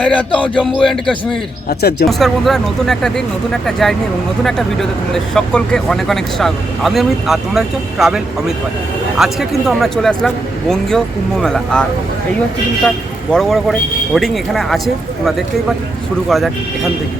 मैं रहता हूँ जम्मू एंड कश्मीर আচ্ছা জ- নমস্কার বন্ধুরা নতুন একটা দিন নতুন একটা জার্নি এবং নতুন একটা ভিডিওতে তোমাদের সকলকে অনেক অনেক স্বাগত আমি অমিত আর তোমরা হচ্ছে ট্রাভেল অমিত ভাই আজকে কিন্তু আমরা চলে আসলাম বঙ্গীয় কুম্ভ মেলা আর এই হচ্ছে কিন্তু তার বড় বড় করে হোর্ডিং এখানে আছে তোমরা দেখতেই পাচ্ছ শুরু করা যাক এখান থেকে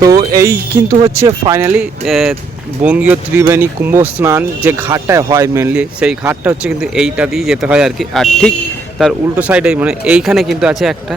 তো এই কিন্তু হচ্ছে ফাইনালি বঙ্গীয় ত্রিবেণী কুম্ভ স্নান যে ঘাটটায় হয় মেনলি সেই ঘাটটা হচ্ছে কিন্তু এইটা দিয়ে যেতে হয় আর কি আর ঠিক তার উল্টো সাইডে মানে এইখানে কিন্তু আছে একটা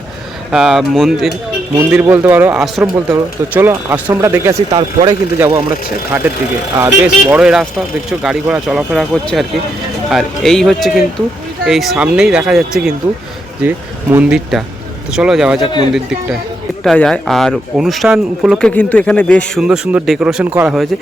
মন্দির মন্দির বলতে পারো, আশ্রম বলতে পারো। তো চলো আশ্রমটা দেখে আসি, তারপরে কিন্তু যাব আমরা ঘাটের দিকে। আর বেশ বড় এই রাস্তা, দেখছ গাড়ি ঘোড়া চলাফেরা করছে আর কি। আর এই হচ্ছে কিন্তু, এই সামনেই দেখা যাচ্ছে কিন্তু যে মন্দিরটা। তো চলো যাওয়া যাক মন্দির দিকটায়। দিকটা যায়। আর অনুষ্ঠান উপলক্ষে কিন্তু এখানে বেশ সুন্দর সুন্দর ডেকোরেশন করা হয়েছে।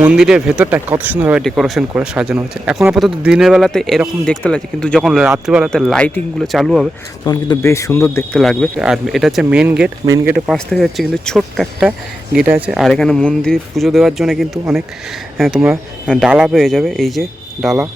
মন্দিরের ভেতরটা কত সুন্দরভাবে ডেকোরেশন করে সাজানো হয়েছে। এখন আপাতত দিনের বেলাতে এরকম দেখতে লাগছে কিন্তু যখন রাত্রিবেলাতে লাইটিংগুলো চালু হবে তখন কিন্তু বেশ সুন্দর দেখতে লাগবে। আর এটা হচ্ছে মেন গেট মেন গেটের পাশ থেকে হচ্ছে কিন্তু ছোট্ট একটা গেট আছে। আর এখানে মন্দির পুজো দেওয়ার জন্য কিন্তু অনেক হ্যাঁ, তোমরা ডালা পেয়ে যাবে। এই যে ডালা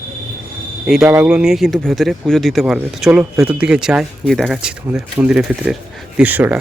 এই ডালাগুলো নিয়ে কিন্তু ভেতরে পুজো দিতে পারবে। তো চলো ভেতর দিকে যাই গিয়ে দেখাচ্ছি তোমাদের মন্দিরের ভেতরের দৃশ্যটা।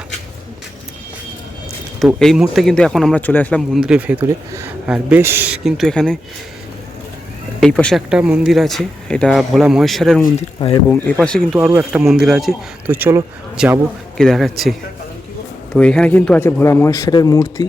তো এই মুহূর্তে কিন্তু এখন আমরা চলে আসলাম মন্দিরের ভেতরে। আর বেশ কিন্তু এখানে এই পাশে একটা মন্দির আছে, এটা ভোলা মহেশ্বরের মন্দির। এবং এ পাশে কিন্তু আরও একটা মন্দির আছে। তো চলো যাব, কে দেখাচ্ছে। তো এখানে কিন্তু আছে ভোলা মহেশ্বরের মূর্তি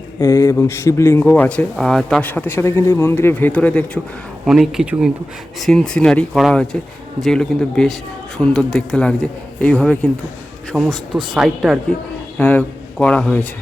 এবং শিবলিঙ্গও আছে। আর তার সাথে সাথে কিন্তু এই মন্দিরের ভেতরে দেখছ, অনেক কিছু কিন্তু সিন সিনারি করা হয়েছে, যেগুলো কিন্তু বেশ সুন্দর দেখতে লাগছে। এইভাবে কিন্তু সমস্ত সাইডটা আর কি করা হয়েছে।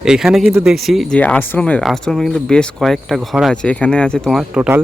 এইখানে কিন্তু দেখছি যে আশ্রমের, আশ্রমে কিন্তু বেশ কয়েকটা ঘর আছে। এখানে আছে তোমার টোটাল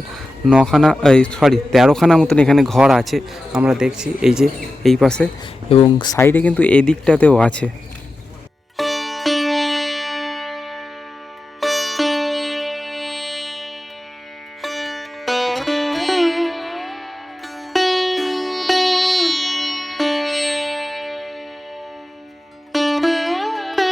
নখানা সরি তেরোখানা মতন এখানে ঘর আছে, আমরা দেখছি এই যে এই পাশে এবং সাইডে কিন্তু এই দিকটাতেও আছে।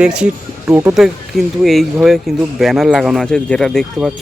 দেখছি টোটোতে কিন্তু এইভাবে কিন্তু ব্যানার লাগানো আছে, যেটা দেখতে পাচ্ছ,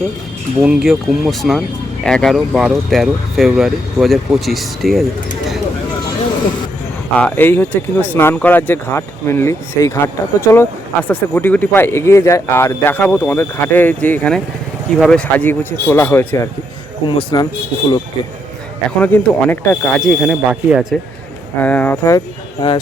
বঙ্গীয় কুম্ভ স্নান, এগারো, বারো, তেরো ফেব্রুয়ারি দু হাজার পঁচিশ, ঠিক আছে? আর এই হচ্ছে কিন্তু স্নান করার যে ঘাট মেনলি সেই ঘাটটা। তো চলো, আস্তে আস্তে গুটি গুটি পায়ে এগিয়ে যায় আর দেখাবো তোমাদের ঘাটে যে এখানে কীভাবে সাজিয়ে গুছিয়ে তোলা হয়েছে আর কি, কুম্ভ স্নান উপলক্ষে। এখনও কিন্তু অনেকটা কাজই এখানে বাকি আছে। অর্থাৎ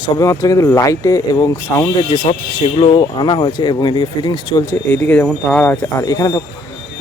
সবেমাত্র কিন্তু লাইটে এবং সাউন্ডের যেসব, সেগুলো আনা হয়েছে এবং এদিকে ফিটিংস চলছে, এইদিকে যেমন তার আছে, আর এখানে তো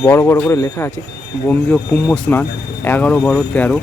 বড় বড় করে লেখা আছে, বঙ্গীয় কুম্ভ স্নান, এগারো বারো তেরো,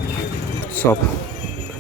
সব।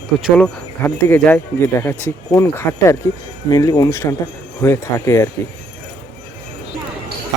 তো চলো, ঘাট দিকে যাই, গিয়ে দেখাচ্ছি কোন ঘাটটা আর কি মেনলি অনুষ্ঠানটা হয়ে থাকে আর কি।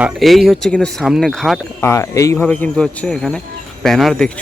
আর এই হচ্ছে কিন্তু সামনে ঘাট, আর এইভাবে কিন্তু হচ্ছে এখানে ব্যানার দেখছ।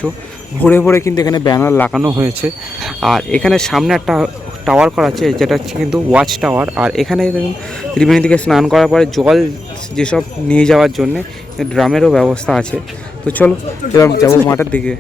ভরে ভরে কিন্তু এখানে ব্যানার লাগানো হয়েছে। আর এখানে সামনে একটা টাওয়ার করা আছে, যেটা হচ্ছে কিন্তু ওয়াচ টাওয়ার আর এখানে ত্রিবেণী থেকে স্নান করার পরে জল যেসব নিয়ে যাওয়ার জন্যে ড্রামেরও ব্যবস্থা আছে। তো চলো এবার যাব মাঠের দিকে।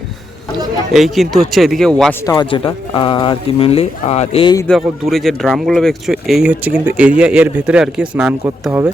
এই কিন্তু হচ্ছে এদিকে ওয়াচ টাওয়ার যেটা, আর কি মেনলি আর এই দেখো, দূরে যে ড্রামগুলো দেখছ, এই হচ্ছে কিন্তু এরিয়া এর ভেতরে আর কি স্নান করতে হবে।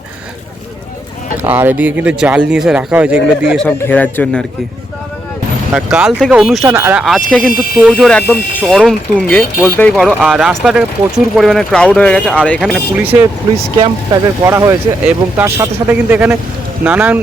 আর এদিকে কিন্তু জাল নিয়ে এসে রাখা হয়েছে, এগুলো দিয়ে সব ঘেরার জন্য আর কি। কাল থেকে অনুষ্ঠান, আর আজকে কিন্তু তোড়জোড় একদম চরম তুঙ্গে, বলতেই পারো। আর রাস্তাটা প্রচুর পরিমাণে ক্রাউড হয়ে গেছে, আর এখানে পুলিশের পুলিশ ক্যাম্প টাইপের করা হয়েছে, এবং তার সাথে সাথে কিন্তু এখানে নানান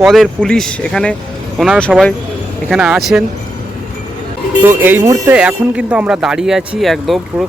পদের পুলিশ এখানে, ওনারা সবাই এখানে আছেন। তো এই মুহূর্তে এখন কিন্তু আমরা দাঁড়িয়ে আছি একদম পুরো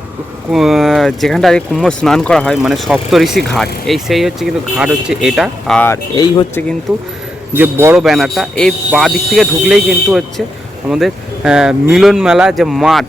যেখানটা কি কুম্ভ স্নান করা হয় মানে সপ্তঋষি ঘাট। এই সেই হচ্ছে কিন্তু ঘাট হচ্ছে এটা, আর এই হচ্ছে কিন্তু যে বড় ব্যানারটা, এই বাঁ দিক থেকে ঢুকলেই কিন্তু হচ্ছে আমাদের মিলন মেলা যে মাঠ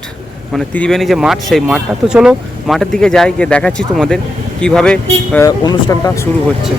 মানে ত্রিবেণী যে মাঠ, সেই মাঠটা। তো চলো মাঠের দিকে যাই, গিয়ে দেখাচ্ছি তোমাদের কীভাবে অনুষ্ঠানটা শুরু হচ্ছে।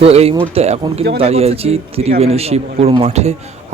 তো এই মুহূর্তে এখন কিন্তু দাঁড়িয়ে আছি ত্রিবেণী শিবপুর মাঠে।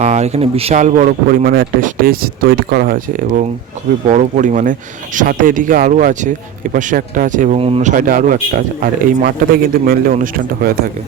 আর এখানে বিশাল বড় পরিমাণে একটা স্টেজ তৈরি করা হয়েছে এবং খুবই বড় পরিমাণে। সাথে এদিকে আরও আছে, এপাশে একটা আছে এবং অন্য সাইডে আরও একটা আছে। আর এই মাঠটাতে কিন্তু মেনলি অনুষ্ঠানটা হয়ে থাকে।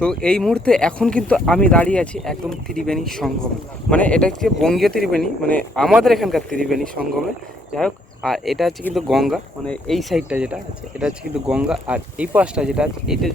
তো এই মুহূর্তে এখন কিন্তু আমি দাঁড়িয়ে আছি একদম ত্রিবেণী সঙ্গমে। মানে এটা হচ্ছে বঙ্গীয় ত্রিবেণী মানে আমাদের এখানকার ত্রিবেণী সঙ্গমে। যাই হোক, আর এটা হচ্ছে কিন্তু গঙ্গা মানে এই সাইডটা যেটা আছে, এটা হচ্ছে কিন্তু গঙ্গা। আর এই পাশটা যেটা আছে, এটা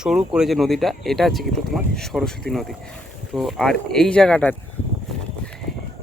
সরু করে যে নদীটা, এটা হচ্ছে কিন্তু তোমার সরস্বতী নদী। তো আর এই জায়গাটা,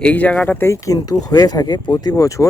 এই জায়গাটাতেই কিন্তু হয়ে থাকে প্রতি বছর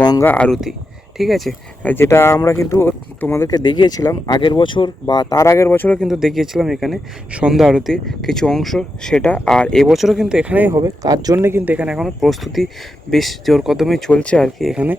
গঙ্গা আরতি, ঠিক আছে? যেটা আমরা কিন্তু তোমাদেরকে দেখিয়েছিলাম আগের বছর বা তার আগের বছরও কিন্তু দেখিয়েছিলাম এখানে সন্ধ্যা আরতি কিছু অংশ, সেটা আর এবছরও কিন্তু এখানেই হবে। তার জন্য কিন্তু এখানে এখনও প্রস্তুতি বেশ জোর কদমে চলছে আর কি এখানে।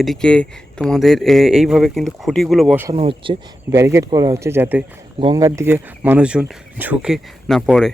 এদিকে তোমাদের এইভাবে কিন্তু খুঁটিগুলো বসানো হচ্ছে, ব্যারিকেড করা হচ্ছে যাতে গঙ্গার দিকে মানুষজন ঝুঁকে না পড়ে।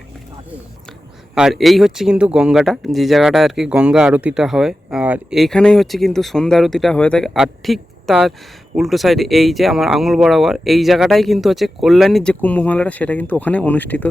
আর এই হচ্ছে কিন্তু গঙ্গাটা, যে জায়গাটা আর কি গঙ্গা আরতিটা হয়। আর এইখানেই হচ্ছে কিন্তু সন্ধ্যা আরতিটা হয়ে থাকে। আর ঠিক তার উল্টো সাইডে এই যে আমার আঙুল বরাবর, এই জায়গাটাই কিন্তু হচ্ছে কল্যাণীর যে কুম্ভমেলাটা, সেটা কিন্তু ওখানে অনুষ্ঠিত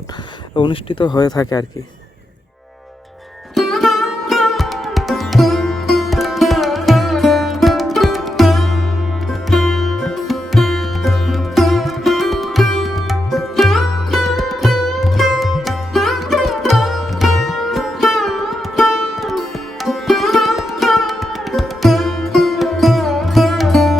অনুষ্ঠিত হয়ে থাকে আর কি।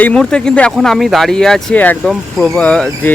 এই মুহূর্তে কিন্তু এখন আমি দাঁড়িয়ে আছি একদম যে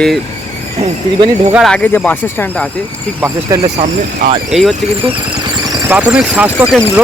ত্রিবেণী ঢোকার আগে যে বাস স্ট্যান্ডটা আছে, ঠিক বাস স্ট্যান্ডের সামনে। আর এই হচ্ছে কিন্তু প্রাথমিক স্বাস্থ্য কেন্দ্র,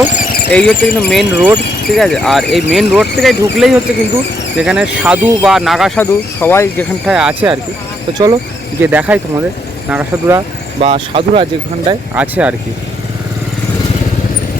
এই হচ্ছে কিন্তু মেন রোড ঠিক আছে? আর এই মেন রোড থেকে ঢুকলেই হচ্ছে কিন্তু যেখানে সাধু বা নাগা সাধু সবাই যেখানটায় আছে আর কি। তো চলো গিয়ে দেখাই তোমাদের নাগা সাধুরা বা সাধুরা যেখানটায় আছে আর কি।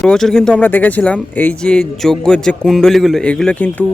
বছর কিন্তু আমরা দেখেছিলাম এই যে যজ্ঞের যে কুণ্ডলীগুলো এগুলো কিন্তু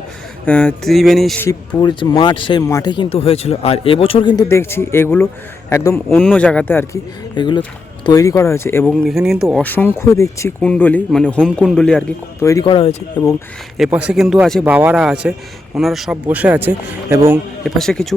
ত্রিবেণী শিবপুর যে মাঠ সেই মাঠে কিন্তু হয়েছিল। আর এবছর কিন্তু দেখছি এগুলো একদম অন্য জায়গাতে আর কি এগুলো তৈরি করা হয়েছে এবং এখানে কিন্তু অসংখ্য দেখছি কুণ্ডলী মানে হোম কুণ্ডলী আর কি তৈরি করা হয়েছে এবং এপাশে কিন্তু আছে বাবারা আছে ওনারা সব বসে আছে এবং এপাশে কিছু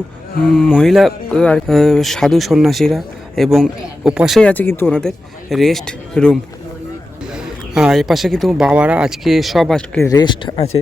মহিলা আর, সাধু সন্ন্যাসীরা এবং ওপাশেই আছে কিন্তু ওনাদের রেস্ট রুম আর এ পাশে কিন্তু বাবারা আজকে সব আজকে রেস্ট আছে।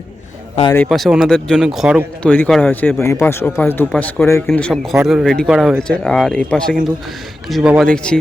আর এই পাশে ওনাদের জন্য ঘর তৈরি করা হয়েছে এপাশ ওপাশ দুপাশ করে কিন্তু সব ঘর রেডি করা হয়েছে। আর এই পাশে কিন্তু কিছু বাবা দেখছি,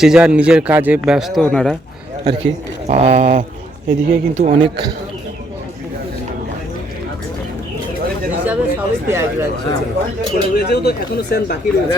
যে যার নিজের কাজে ব্যস্ত ওনারা আর কি। এদিকে কিন্তু অনেক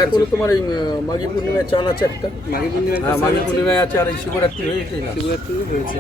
এখনও তোমার এই মাঘী পূর্ণিমায় চান আছে একটা। হ্যাঁ মাঘী পূর্ণিমায় আছে আর এই শিবরাত্রি হয়েছে। শিবরাত্রি হয়েছে।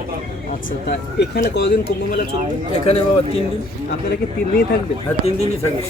আচ্ছা তা এখানে কতদিন কুম্ভ মেলা চলবে? এখানে বাবা তিন দিন। আপনারা কি তিন দিনই থাকবেন? হ্যাঁ তিন দিনই থাকবে।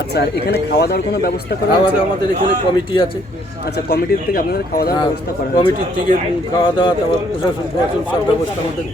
আচ্ছা আর এখানে খাওয়া দাওয়ার কোনো ব্যবস্থা করা খাওয়া দাওয়া আমাদের এখানে কমিটি আছে। আচ্ছা কমিটির থেকে আপনাদের খাওয়া দাওয়ার হ্যাঁ, ব্যবস্থা করা কমিটির থেকে খাওয়া দাওয়া তারপর প্রশাসন প্রশাসন সব ব্যবস্থা আমাদের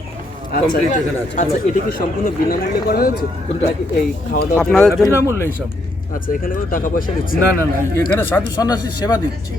কমপ্লিট এখানে আছে। আচ্ছা এটা কি সম্পূর্ণ বিনামূল্যে করা হয়েছে? কোনটা? এই খাওয়া দাওয়া আপনাদের জন্য বিনামূল্য এইসব আচ্ছা এখানে টাকা পয়সা দিচ্ছে? না না না এখানে সাধু সন্ন্যাসী সেবা দিচ্ছে।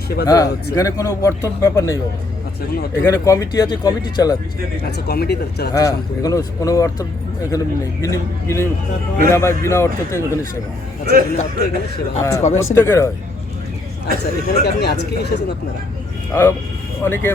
সেবা হ্যাঁ দেওয়া হচ্ছে। এখানে কোনো অর্থ ব্যাপার নেই বাবা। আচ্ছা এখানে কমিটি আছে কমিটি চালাচ্ছে। আচ্ছা কমিটি হ্যাঁ এখানে কোনো অর্থ এখানে নেই। বিনি- বিনি- অর্থতে এখানে সেবা। আচ্ছা হ্যাঁ, প্রত্যেকের হয়। আচ্ছা এখানে কি আপনি আজকে এসেছেন আপনারা? অনেকে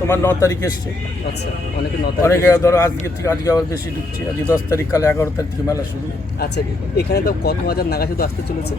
তোমার ন তারিখ এসছে। আচ্ছা অনেকে ন অনেকে ধরো আজকে থেকে আজকে আবার বেশি ঢুকছে। আজকে দশ তারিখ কালে এগারো তারিখ থেকে মেলা শুরু। আচ্ছা এখানে তো কত হাজার নাগা শুধু আসতে চলেছে?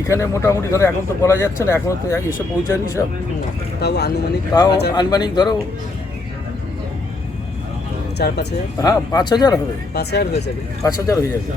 এখানে মোটামুটি ধরো এখন তো বলা যাচ্ছে না এখনও তো এসে পৌঁছায়নি সব। তাও আনুমানিক তাও আনুমানিক ধরো চার পাঁচ হাজার? হ্যাঁ পাঁচ হাজার হবে। পাঁচ হাজার হয়ে যাবে। পাঁচ হাজার হয়ে যাবে।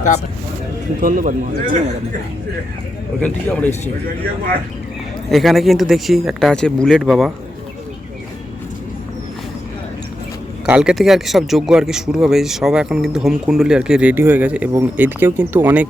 আচ্ছা। ধন্যবাদ ওইখান থেকে আমরা এসেছি। এখানে কিন্তু দেখছি একটা আছে বুলেট বাবা। কালকে থেকে আর কি সব যোগ্য আর কি শুরু হবে এই যে সব এখন কিন্তু হোম কুণ্ডলী আর কি রেডি হয়ে গেছে এবং এদিকেও কিন্তু অনেক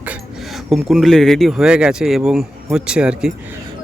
হোম কুণ্ডলী রেডি হয়ে গেছে এবং হচ্ছে আর কি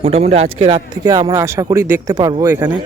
মোটামুটি আজকে রাত থেকে আমরা আশা করি দেখতে পারবো এখানে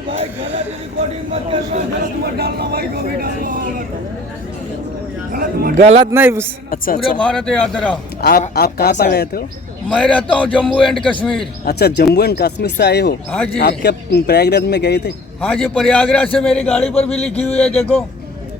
गलत नहीं अच्छा पूरे अच्छा भारत याद रहा आप आप कहाँ पर रहते हो मैं रहता हूँ जम्मू एंड कश्मीर अच्छा जम्मू एंड कश्मीर से आए हो हाँ जी आप क्या प्रयागराज में गए थे हाँ जी प्रयागराज से मेरी गाड़ी पर भी लिखी हुई है देखो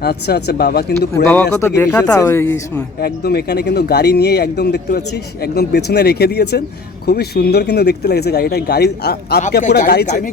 আচ্ছা আচ্ছা বাবা কিন্তু বাবা কুড়াইগ্রাস কত থেকে দেখা তা এসেছেন। ওই সময় একদম এখানে কিন্তু গাড়ি নিয়ে একদম দেখতে পাচ্ছিস একদম পেছনে রেখে দিয়েছেন খুবই সুন্দর কিন্তু দেখতে লাগছে গাড়িটা গাড়ি আ- আপকে পুরো গাড়ি में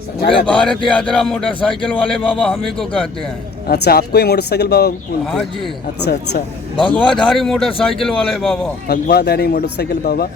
मुझे भारत यात्रा मोटरसाइकिल वाले बाबा हम ही को कहते हैं। अच्छा आपको ही मोटरसाइकिल बाबा हाँ? जी। अच्छा अच्छा। भगवाधारी मोटरसाइकिल वाले बाबा। भगवाधारी मोटरसाइकिल बाबा।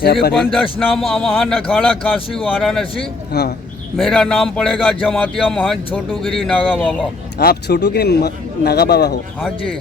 श्री पंदश नाम अमहा नखाड़ा काशी वाराणसी। हाँ। मेरा नाम पड़ेगा जमातिया महान छोटू गिरी नागा बाबा। आप छोटू गिरी नागा बाबा हो? हाँ जी।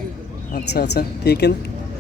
अच्छा अच्छा। ठीक है।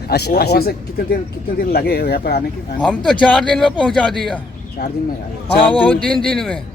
कितने दिन कितने दिन लगे यहाँ पर आने के? हम तो चार दिन में पहुँचा दिया। चार दिन में हाँ वो तीन दिन में।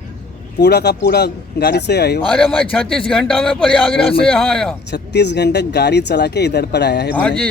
पूरा का पूरा गाड़ी से आए हो अरे मैं छत्तीस घंटा में प्रयागराज से यहाँ आया छत्तीस घंटे गाड़ी चला के इधर पर आया है हाँ मैंने। जी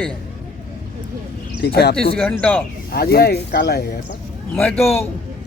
ठीक है छत्तीस आपको घंटा आज ही आए कल आए यहाँ पर मैं तो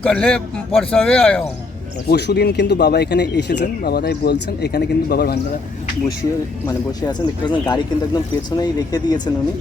कल परसवे आया हूँ পরশু দিন কিন্তু বাবা এখানে এসেছেন বাবা তাই বলছেন এখানে কিন্তু বাবার ভান্ডারা বসিয়ে মানে বসে আছেন দেখতে পাচ্ছেন গাড়ি কিন্তু একদম পেছনেই রেখে দিয়েছেন উনি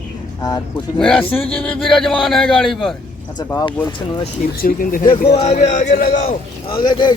আর পরশু দিন मेरा शिव जी भी विराजमान है गाड़ी पर আচ্ছা বাবা বলছেন ওনার শিবজিও কিন্তু এখানে देखो आगे आगे लगाओ आगे देख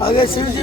আগে শিবজি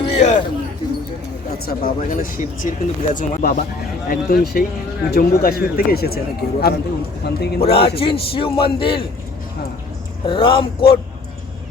আচ্ছা বাবা এখানে শিবজির কিন্তু বিরাজমান। বাবা একদম সেই জম্মু কাশ্মীর থেকে এসেছে নাকি ওখান প্রাচীন শিব মন্দির হ্যাঁ। রামকোট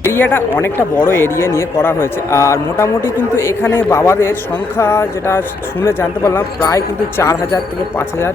এরিয়াটা অনেকটা বড় এরিয়া নিয়ে করা হয়েছে। আর মোটামুটি কিন্তু এখানে বাবাদের সংখ্যা যেটা শুনে জানতে পারলাম, প্রায় কিন্তু চার হাজার থেকে পাঁচ হাজার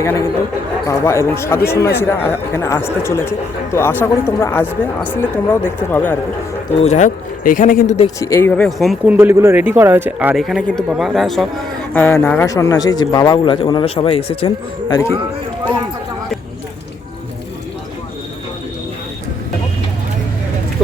এখানে কিন্তু বাবা এবং সাধু সন্ন্যাসীরা এখানে আসতে চলেছে। তো আশা করি তোমরা আসবে, আসলে তোমরাও দেখতে পাবে আর কি। তো যাই হোক, এখানে কিন্তু দেখছি এইভাবে হোম কুণ্ডলিগুলো রেডি করা হয়েছে। আর এখানে কিন্তু বাবারা সব নাগা সন্ন্যাসী যে বাবাগুলো আছে, ওনারা সবাই এসেছেন আর কি।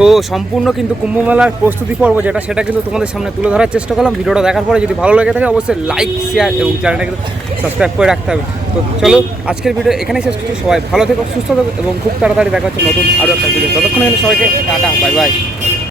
তো সম্পূর্ণ কিন্তু কুম্ভমেলার প্রস্তুতি পর্ব যেটা, সেটা কিন্তু তোমাদের সামনে তুলে ধরার চেষ্টা করলাম। ভিডিওটা দেখার পরে যদি ভালো লেগে থাকে, অবশ্যই লাইক শেয়ার এবং চ্যানেলটা কিন্তু সাবস্ক্রাইব করে রাখতে হবে। তো চলো, আজকের ভিডিও এখানেই শেষ করছি। সবাই ভালো থেকো, সুস্থ থাকো এবং খুব তাড়াতাড়ি দেখা হচ্ছে নতুন আরও একটা ভিডিও ততক্ষণ এখানে সবাইকে, টাটা বাই বাই